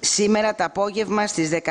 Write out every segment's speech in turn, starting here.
Σήμερα το απόγευμα στις 14.35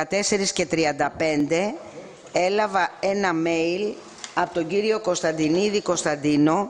έλαβα ένα mail από τον κύριο Κωνσταντινίδη Κωνσταντίνο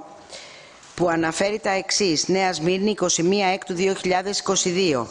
που αναφέρει τα εξής. Νέας Σμύρνη 21 Έκτου 2022.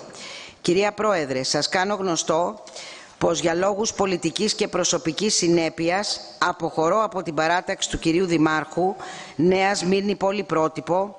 Κυρία Πρόεδρε, σας κάνω γνωστό πως για λόγους πολιτικής και προσωπικής συνέπειας αποχωρώ από την παράταξη του κυρίου Δημάρχου Νέας Σμύρνη Πόλη Πρότυπο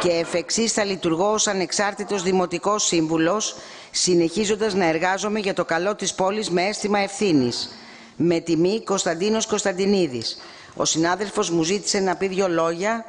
και εφ' εξής θα λειτουργώ ως ανεξάρτητος δημοτικός σύμβουλος συνεχίζοντας να εργάζομαι για το καλό της πόλης με αίσθημα ευθύνης. Με τιμή Κωνσταντίνος Κωνσταντινίδης. Ο συνάδελφος μου ζήτησε να πει δύο λόγια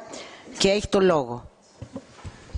και έχει το λόγο.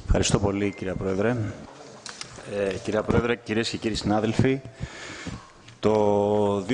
Ευχαριστώ πολύ κυρία Πρόεδρε. Ε, κυρία Πρόεδρε, κυρίες και κύριοι συνάδελφοι, το 2019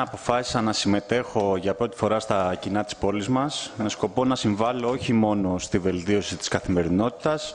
αποφάσισα να συμμετέχω για πρώτη φορά στα κοινά της πόλης μας με σκοπό να συμβάλλω όχι μόνο στη βελτίωση της καθημερινότητας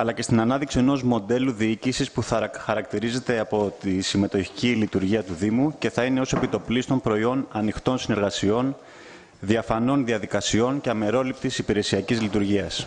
αλλά και στην ανάδειξη ενός μοντέλου διοίκησης που θα χαρακτηρίζεται από τη συμμετοχική λειτουργία του Δήμου και θα είναι ως επιτοπλίστων προϊόν ανοιχτών συνεργασιών, διαφανών διαδικασιών και αμερόληπτης υπηρεσιακής λειτουργίας.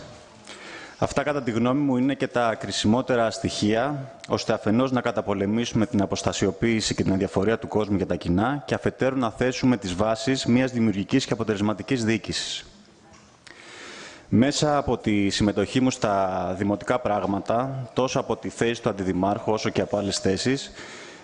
Αυτά κατά τη γνώμη μου είναι και τα κρισιμότερα στοιχεία, ώστε αφενός να καταπολεμήσουμε την αποστασιοποίηση και την αδιαφορία του κόσμου για τα κοινά και αφετέρου να θέσουμε τις βάσεις μιας δημιουργικής και αποτελεσματικής διοίκησης. Μέσα από τη συμμετοχή μου στα δημοτικά πράγματα, τόσο από τη θέση του Αντιδημάρχου όσο και από άλλες θέσεις,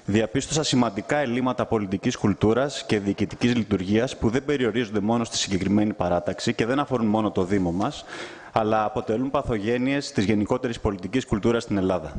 διαπίστωσα σημαντικά ελλείμματα πολιτικής κουλτούρας και διοικητικής λειτουργίας που δεν περιορίζονται μόνο στη συγκεκριμένη παράταξη και δεν αφορούν μόνο το Δήμο μας, αλλά αποτελούν παθογένειες της γενικότερης πολιτικής κουλτούρας στην Ελλάδα.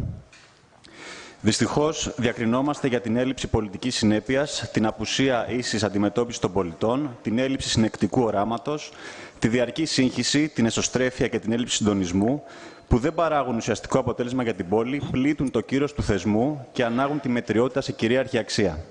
Δυστυχώς, διακρινόμαστε για την έλλειψη πολιτικής συνέπειας, την απουσία ίσης αντιμετώπισης των πολιτών, την έλλειψη συνεκτικού οράματος, τη διαρκή σύγχυση, την εσωστρέφεια και την έλλειψη συντονισμού, που δεν παράγουν ουσιαστικό αποτέλεσμα για την πόλη, πλήττουν το κύρος του θεσμού και ανάγουν τη μετριότητα σε κυρίαρχη αξία.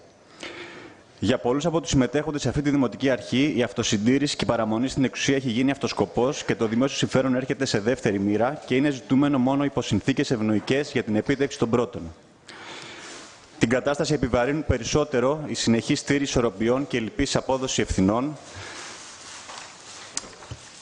Για πολλούς από τους συμμετέχοντες σε αυτή τη δημοτική αρχή, η αυτοσυντήρηση και η παραμονή στην εξουσία έχει γίνει αυτοσκοπός και το δημόσιο συμφέρον έρχεται σε δεύτερη μοίρα και είναι ζητούμενο μόνο υπό συνθήκες ευνοϊκές για την επίτευξη των πρώτων. Την κατάσταση επιβαρύνουν περισσότερο η συνεχή στήριξη ισορροπιών και λυπή απόδοση ευθυνών,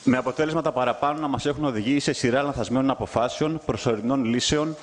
με αποτέλεσμα παραπάνω να μας έχουν οδηγήσει σε σειρά λανθασμένων αποφάσεων, προσωρινών λύσεων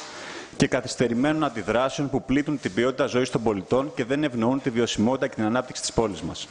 και καθυστερημένων αντιδράσεων που πλήττουν την ποιότητα ζωής των πολιτών και δεν ευνοούν τη βιωσιμότητα και την ανάπτυξη της πόλης μας.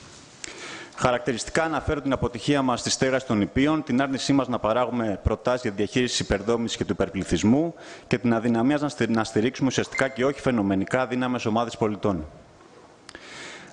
Χαρακτηριστικά αναφέρω την αποτυχία μας στη στέγαση των υπείων, την άρνησή μας να παράγουμε προτάσεις για διαχείριση υπερδόμησης και του υπερπληθυσμού και την αδυναμία να στηρίξουμε ουσιαστικά και όχι φαινομενικά δύναμες ομάδες πολιτών.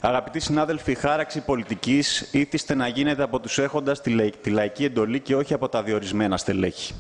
Αγαπητοί συνάδελφοι, η χάραξη πολιτικής ήθιστε να γίνεται από τους έχοντας τη λαϊκή εντολή και όχι από τα διορισμένα στελέχη.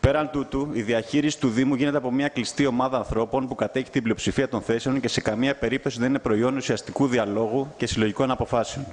Πέραν τούτου, η διαχείριση του Δήμου γίνεται από μια κλειστή ομάδα ανθρώπων που κατέχει την πλειοψηφία των θέσεων και σε καμία περίπτωση δεν είναι προϊόν ουσιαστικού διαλόγου και συλλογικών αποφάσεων.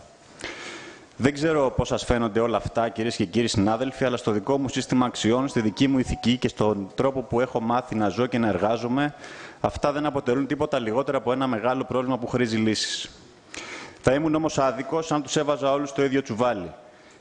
Δεν ξέρω πώς σας φαίνονται όλα αυτά, κυρίες και κύριοι συνάδελφοι, αλλά στο δικό μου σύστημα αξιών, στη δική μου ηθική και στον τρόπο που έχω μάθει να ζω και να εργάζομαι, αυτά δεν αποτελούν τίποτα λιγότερο από ένα μεγάλο πρόβλημα που χρήζει λύσει. Θα ήμουν όμως άδικος αν τους έβαζα όλους το ίδιο τσουβάλι.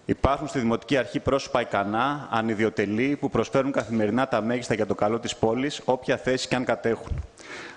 Υπάρχουν στη Δημοτική Αρχή πρόσωπα ικανά, ανιδιοτελή, που προσφέρουν καθημερινά τα μέγιστα για το καλό της πόλης, όποια θέση και αν κατέχουν.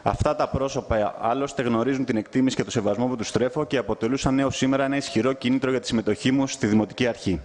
Αυτά τα πρόσωπα άλλωστε γνωρίζουν την εκτίμηση και το σεβασμό που τους τρέφω και αποτελούσαν έως σήμερα ένα ισχυρό κίνητρο για τη συμμετοχή μου στη Δημοτική Αρχή.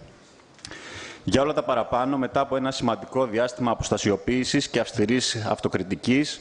Για όλα τα παραπάνω, μετά από ένα σημαντικό διάστημα αποστασιοποίησης και αυστηρής αυτοκριτικής,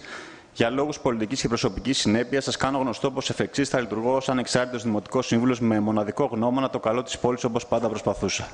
για λόγους πολιτικής και προσωπικής συνέπειας, σας κάνω γνωστό πως εφ' εξής θα λειτουργώ ως ανεξάρτητος δημοτικός σύμβουλος με μοναδικό γνώμονα το καλό της πόλης όπως πάντα προσπαθούσα.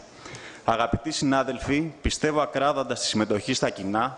Αγαπητοί συνάδελφοι, πιστεύω ακράδαντα στη συμμετοχή στα κοινά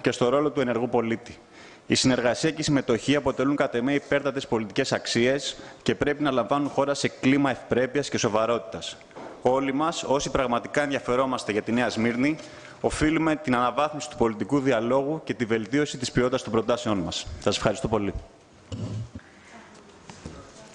και στο ρόλο του ενεργού πολίτη. Η συνεργασία και η συμμετοχή αποτελούν κατ' εμέ υπέρτατε πολιτικέ αξίε και πρέπει να λαμβάνουν χώρα σε κλίμα ευπρέπειας και σοβαρότητας. Όλοι μας, όσοι πραγματικά ενδιαφερόμαστε για τη Νέα Σμύρνη, οφείλουμε την αναβάθμιση του πολιτικού διαλόγου και τη βελτίωση της ποιότητας των προτάσεών μας. Σας ευχαριστώ πολύ.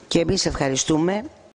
Και εμείς ευχαριστούμε.